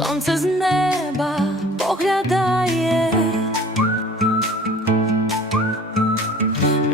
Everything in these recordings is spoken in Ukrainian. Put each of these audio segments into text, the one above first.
сонце з неба поглядає,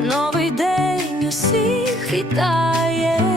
новий день усіх вітає.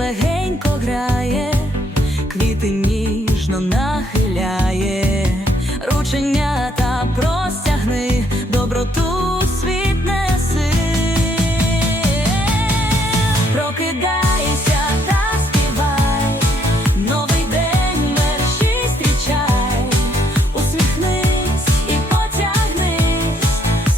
легенько грає, квіти ніжно нахиляє, рученята.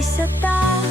Прокидайся та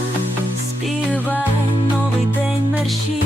співай новий день мерщі,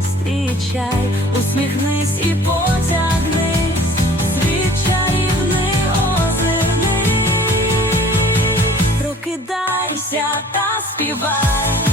зустрічай, усміхнись і потягнись, світ чарівний озирний, прокидайся та співай.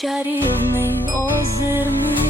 чарівний озерний.